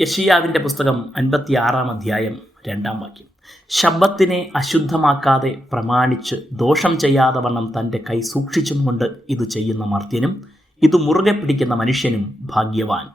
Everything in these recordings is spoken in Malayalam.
യഷിയാവിന്റെ പുസ്തകം അൻപത്തി ആറാം അധ്യായം രണ്ടാം വാക്യം. ശബ്ദത്തിനെ അശുദ്ധമാക്കാതെ പ്രമാണിച്ച് ദോഷം ചെയ്യാതെ വണ്ണം തന്റെ കൈ സൂക്ഷിച്ചും കൊണ്ട് ഇത് ചെയ്യുന്ന മർത്യനും ഇത് മുറുകെ പിടിക്കുന്ന മനുഷ്യനും ഭാഗ്യവാൻ.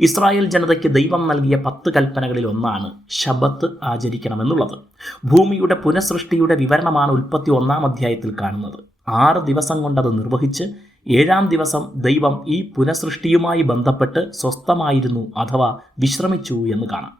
ഇസ്രായേൽ ജനതയ്ക്ക് ദൈവം നൽകിയ പത്ത് കൽപ്പനകളിൽ ഒന്നാണ് ശബത്ത് ആചരിക്കണമെന്നുള്ളത്. ഭൂമിയുടെ പുനഃസൃഷ്ടിയുടെ വിവരണമാണ് ഉൽപ്പത്തി ഒന്നാം അധ്യായത്തിൽ കാണുന്നത്. ആറ് ദിവസം കൊണ്ടത് നിർവഹിച്ച് ഏഴാം ദിവസം ദൈവം ഈ പുനഃസൃഷ്ടിയുമായി ബന്ധപ്പെട്ട് സ്വസ്ഥമായിരുന്നു അഥവാ വിശ്രമിച്ചു എന്ന് കാണാം.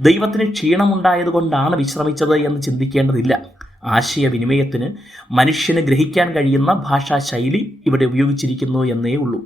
ദൈവത്തിന് ക്ഷീണമുണ്ടായതുകൊണ്ടാണ് വിശ്രമിച്ചത് എന്ന് ചിന്തിക്കേണ്ടതില്ല. ആശയവിനിമയത്തിന് മനുഷ്യന് ഗ്രഹിക്കാൻ കഴിയുന്ന ഭാഷാശൈലി ഇവിടെ ഉപയോഗിച്ചിരിക്കുന്നു എന്നേ ഉള്ളൂ.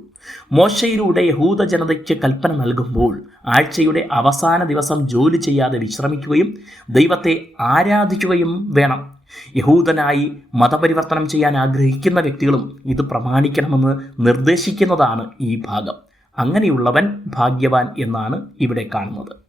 മോശയിലൂടെ യഹൂദ ജനതയ്ക്ക് കൽപ്പന നൽകുമ്പോൾ ആഴ്ചയുടെ അവസാന ദിവസം ജോലി ചെയ്യാതെ വിശ്രമിക്കുകയും ദൈവത്തെ ആരാധിക്കുകയും വേണം. യഹൂദനായി മതപരിവർത്തനം ചെയ്യാൻ ആഗ്രഹിക്കുന്ന വ്യക്തികളും ഇത് പ്രമാണിക്കണമെന്ന് നിർദ്ദേശിക്കുന്നതാണ് ഈ ഭാഗം. അങ്ങനെയുള്ളവൻ ഭാഗ്യവാൻ എന്നാണ് ഇവിടെ കാണുന്നത്.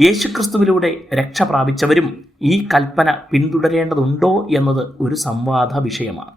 യേശുക്രിസ്തുവിലൂടെ രക്ഷ പ്രാപിച്ചവരും ഈ കൽപ്പന പിന്തുടരേണ്ടതുണ്ടോ എന്നത് ഒരു സംവാദ വിഷയമാണ്.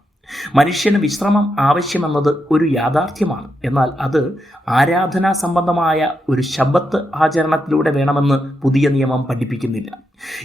മനുഷ്യന് വിശ്രമം ആവശ്യമെന്നത് ഒരു യാഥാർത്ഥ്യമാണ്. എന്നാൽ അത് ആരാധനാ സംബന്ധമായ ഒരു ശബത്ത് ആചരണത്തിലൂടെ വേണമെന്ന് പുതിയ നിയമം പഠിപ്പിക്കുന്നില്ല.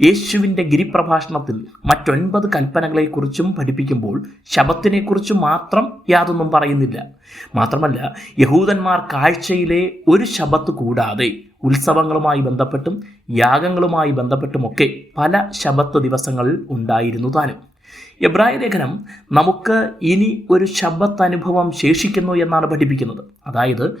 യേശുവിന്റെ ഗിരിപ്രഭാഷണത്തിൽ മറ്റൊൻപത് കൽപ്പനകളെക്കുറിച്ചും പഠിപ്പിക്കുമ്പോൾ ശബത്തിനെക്കുറിച്ച് മാത്രം യാതൊന്നും പറയുന്നില്ല. മാത്രമല്ല യഹൂദന്മാർ കാഴ്ചയിലെ ഒരു ശബത്ത് കൂടാതെ ഉത്സവങ്ങളുമായി ബന്ധപ്പെട്ടും യാഗങ്ങളുമായി ബന്ധപ്പെട്ടുമൊക്കെ പല ശബത്ത് ദിവസങ്ങൾ ഉണ്ടായിരുന്നു താനും. എബ്രായ ലേഖനം നമുക്ക് ഇനി ഒരു ശബ്ദത്ത് അനുഭവം ശേഷിക്കുന്നു എന്നാണ് പഠിപ്പിക്കുന്നത്. അതായത്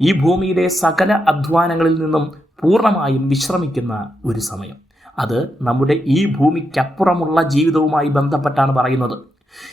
ഈ ഭൂമിയിലെ സകല അധ്വാനങ്ങളിൽ നിന്നും പൂർണമായും വിശ്രമിക്കുന്ന ഒരു സമയം. അത് നമ്മുടെ ഈ ഭൂമിക്കപ്പുറമുള്ള ജീവിതവുമായി ബന്ധപ്പെട്ടാണ് പറയുന്നത്.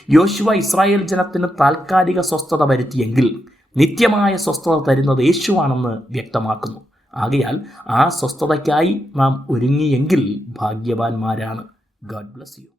യോശുവ ഇസ്രായേൽ ജനത്തിന് താൽക്കാലിക സ്വസ്ഥത വരുത്തിയെങ്കിൽ നിത്യമായ സ്വസ്ഥത തരുന്നത് യേശുവാണെന്ന് വ്യക്തമാക്കുന്നു. ആകയാൽ ആ സ്വസ്ഥതയ്ക്കായി നാം ഒരുങ്ങിയെങ്കിൽ ഭാഗ്യവാന്മാരാണ്. God bless you